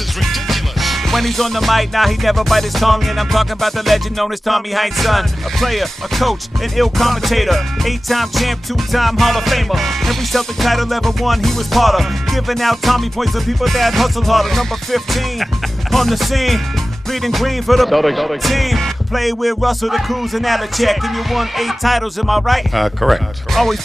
This is ridiculous. When he's on the mic, now he never bite his tongue. And I'm talking about the legend known as Tommy Heinsohn. A player, a coach, an ill commentator. Eight time champ, two time Hall of Famer. Every Celtic title ever won, he was part of. Giving out Tommy points to people that hustle harder. Number 15 on the scene. Bleeding green for the team. Played with Russell, the Cooz, and Havlicek. And you won eight titles, am I right? Uh, correct. Always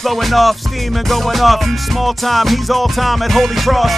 blowing off, steam and going off. You small time, he's all time at Holy Cross.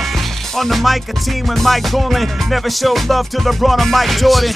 On the mic, a team with Mike Gorman. Never showed love to LeBron or Mike Jordan.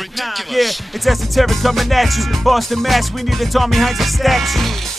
Yeah, it's esoteric coming at you. Boston Mass, we need a Tommy Heinz statue.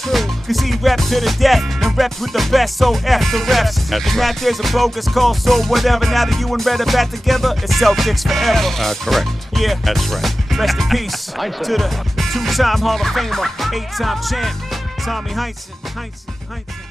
Cause he reps to the death and reps with the best, so F the reps. That's and right. there's a bogus call, so whatever. Now that you and Red are back together, it's Celtics forever. Uh, correct. Yeah. That's right. Rest in peace to the two-time Hall of Famer, eight-time champ, Tommy Heinsohn. Heinsohn, Heinsohn.